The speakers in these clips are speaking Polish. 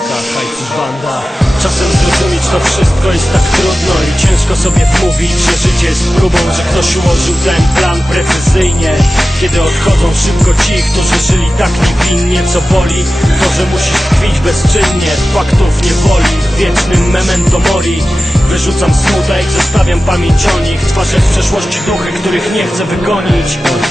Metallica, hajców banda. Czasem zrozumieć to wszystko jest tak trudno I ciężko sobie wmówić, że życie jest próbą Że ktoś ułożył ten plan precyzyjnie. Kiedy odchodzą szybko ci, którzy żyli tak niewinnie Co boli, to że musisz tkwić bezczynnie Faktów nie woli, wiecznym memento mori. Wyrzucam smutek, zostawiam pamięć o nich. Twarze z przeszłości duchy, których nie chcę wygonić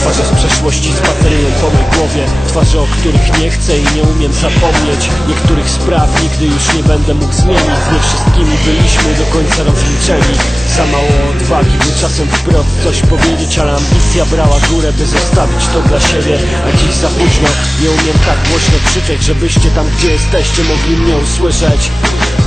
Twarze z przeszłości baterią po mej głowie. Twarze, o których nie chcę i nie umiem zapomnieć. Niektórych spraw nigdy już nie będę mógł zmienić. Nie wszystkimi byliśmy do końca rozliczeni. Za mało odwagi, by czasem wprost coś powiedzieć Ale ambicja brała górę, by zostawić to dla siebie. A dziś za późno, nie umiem tak głośno krzyczeć Żebyście tam, gdzie jesteście, mogli mnie usłyszeć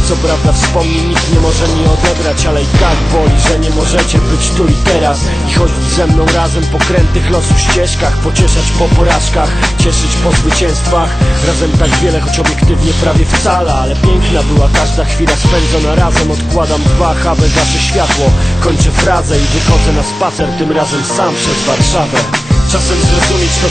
co prawda wspomnień nikt nie może mi odebrać Ale i tak boli, że nie możecie być tu i teraz. I chodzić ze mną razem po krętych losu ścieżkach Pocieszać po porażkach, cieszyć po zwycięstwach. Razem tak wiele, choć obiektywnie prawie wcale Ale piękna była każda chwila spędzona razem. Odkładam dwa HB, gaszę światło. Kończę frazę i wychodzę na spacer Tym razem sam przez Warszawę Czasem zrozumieć to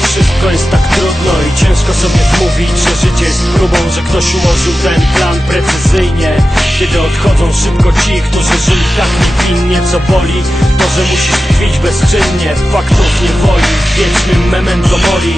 wszystko jest tak trudno i ciężko sobie wmówić, że życie jest próbą, że ktoś ułożył ten plan precyzyjnie. Kiedy odchodzą szybko ci, którzy żyli tak niewinnie, co boli To, że musisz tkwić bezczynnie, faktów nie woli, w wiecznym memento mori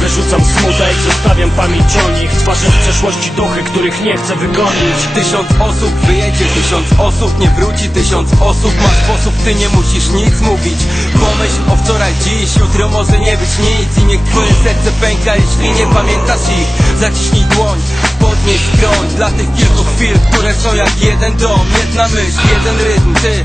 Wyrzucam smutek, zostawiam pamięć o nich. Twarze z przeszłości duchy, których nie chcę wygonić. Tysiąc osób wyjedzie, tysiąc osób nie wróci Tysiąc osób ma sposób, ty nie musisz nic mówić. Pomyśl o wczoraj, dziś, jutro może nie być nic I niech twoje serce pęka, jeśli nie pamiętasz ich. Zaciśnij dłoń, podnieś broń Dla tych chwil, które są jak jeden dom Jedna myśl, jeden rytm, ty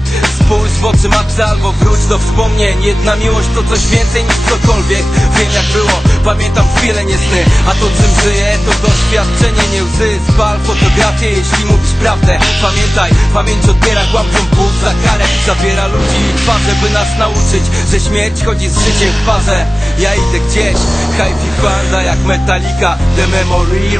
Spójrz w oczy matce albo wróć do wspomnień. Jedna miłość to coś więcej niż cokolwiek. Wiem jak było, pamiętam chwile nie sny A to czym żyję to doświadczenie. Nie łzy Spal fotografię jeśli mówisz prawdę. Pamiętaj, pamięć odbiera kłamcom Bóg za karę. Zabiera ludzi i twarze by nas nauczyć Że śmierć chodzi z życiem w parze. Ja idę gdzieś, hi-fi banda jak Metallica. The memory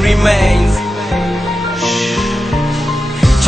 remains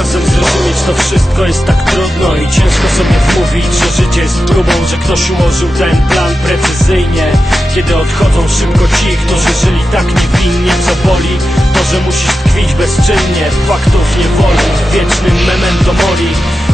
Czasem zrozumieć to wszystko jest tak trudno i ciężko sobie wmówić, że życie jest próbą, że ktoś ułożył ten plan precyzyjnie. Kiedy odchodzą szybko ci, którzy żyli tak niewinnie, co boli To, że musisz tkwić bezczynnie, faktów nie woli, w wiecznym memento mori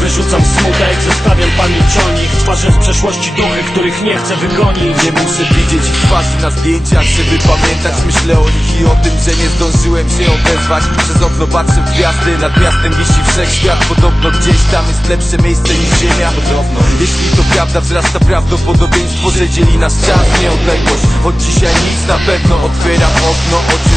Wyrzucam smutek, zostawiam pamięć o nich Twarze z przeszłości duchy, których nie chcę wygonić. Nie muszę widzieć twarzy na zdjęciach, żeby pamiętać. Myślę o nich i o tym, że nie zdążyłem się odezwać. Przez okno patrzę w gwiazdy, nad miastem wisi wszechświat. Podobno gdzieś tam jest lepsze miejsce niż ziemia. Podobno, jeśli to prawda, wzrasta prawdopodobieństwo, że dzieli nas czas, nie odległość. Od dzisiaj nic na pewno, otwieram okno, oczy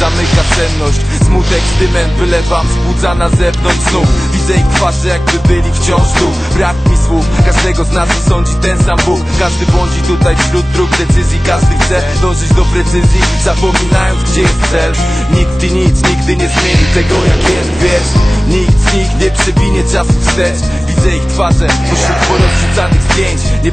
zamyka senność Smutek z dymem wylewam, wzbudza na zewnątrz znów Widzę ich twarze jakby byli wciąż tu. Brak mi słów, każdego z nas sądzi ten sam Bóg. Każdy błądzi tutaj wśród dróg decyzji Każdy chce dążyć do precyzji Zapominając gdzie jest cel. Nikt i nic nigdy nie zmieni tego jak jest, wiesz. Nikt z nich nie przewinie czasu wstecz. Widzę ich twarze pośród porozrzucanych zdjęć. Nie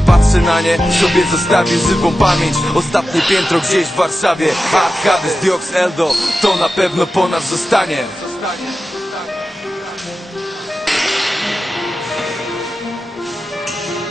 patrzę na nie, sobie zostawię żywą pamięć. Ostatnie piętro gdzieś w Warszawie. Hard Hades, Diox Eldo To na pewno po nas zostanie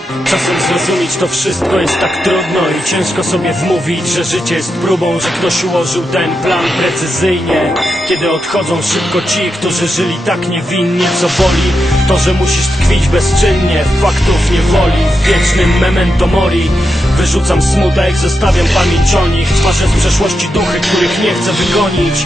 Czasem zrozumieć to wszystko jest tak trudno i ciężko sobie wmówić, że życie jest próbą, że ktoś ułożył ten plan precyzyjnie. Kiedy odchodzą szybko ci, którzy żyli tak niewinnie, co boli, to że musisz tkwić bezczynnie, faktów nie woli, w wiecznym memento mori. Wyrzucam smutek, zostawiam pamięć o nich, twarze z przeszłości duchy, których nie chcę wygonić.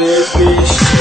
Mieście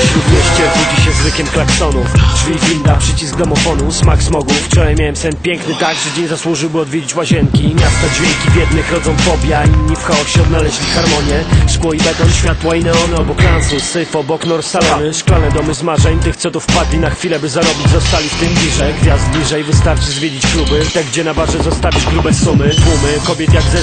Śródmieście budzi się z rykiem klaksonów Drzwi winda, przycisk domofonu, smak smogu. Wczoraj miałem sen piękny tak, że dzień zasłużyłby odwiedzić łazienki. Miasta dźwięki w jednych rodzą fobia. Inni w chaosie odnaleźli harmonię. Szkło i beton, światła i neony obok lansu Syf obok norsalony, szklane domy z marzeń Tych co tu wpadli na chwilę by zarobić. Zostali w tym bliżej, gwiazd bliżej Wystarczy zwiedzić kluby, te gdzie na barze zostawisz grube sumy. Tłumy kobiet jak ze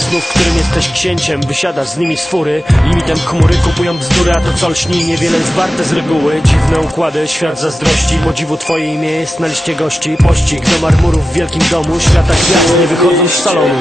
snów, którym jesteś księciem. Wysiadasz z nimi z fury, limitem chmury Kupują bzdury, a to co lśni Niewiele jest warte z reguły. Dziwne układy, świat zazdrości. O dziwu twoje imię jest na liście gości. Pościg do marmurów w wielkim domu. Świata gwiazd nie wychodzą z salonu.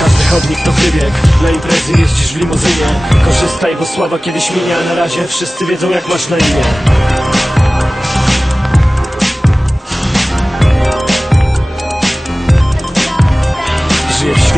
Każdy chodnik to wybieg Na imprezy jeździsz w limuzynie. Korzystaj, bo sława kiedyś minie A na razie wszyscy wiedzą jak masz na imię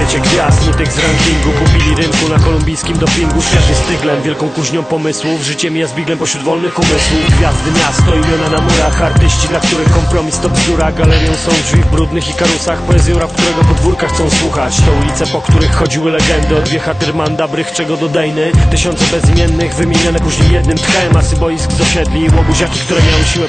świecie gwiazd, z rankingu. Kupili rynku na kolumbijskim dopingu. Świat jest tyglem, wielką kuźnią pomysłów. Życie mija z biglem pośród wolnych umysłów. Gwiazdy miasto, imiona na murach. Artyści, dla których kompromis to bzdura. Galerią są drzwi w brudnych ikarusach Poezją rap, którego podwórka chcą słuchać. To ulice, po których chodziły legendy. Od wiecha Tyrmanda, Brychczego do Dejny. Tysiące bezimiennych, wymienione później jednym tchem. Masy boisk z osiedli, łobuziaki, które miały siłę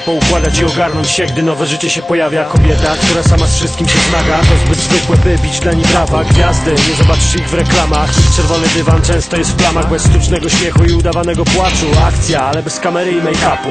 poukładać i ogarnąć się Gdy nowe życie się pojawia. Kobieta, która sama z wszystkim się zmaga. To zbyt zwykłe, by bić dla niej brawa Gwiazdy, nie zobaczysz ich w reklamach. Czerwony dywan często jest w plamach Bez sztucznego śmiechu i udawanego płaczu. Akcja, ale bez kamery i make-upu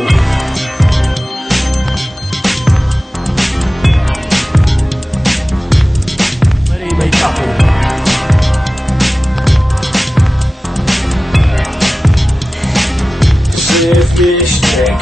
W mieście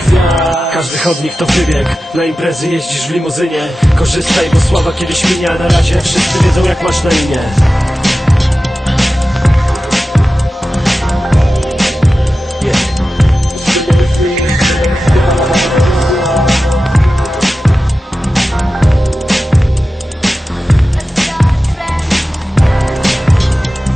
Każdy chodnik to wybieg. Na imprezy jeździsz w limuzynie. Korzystaj, bo sława kiedyś minie A na razie wszyscy wiedzą jak masz na imię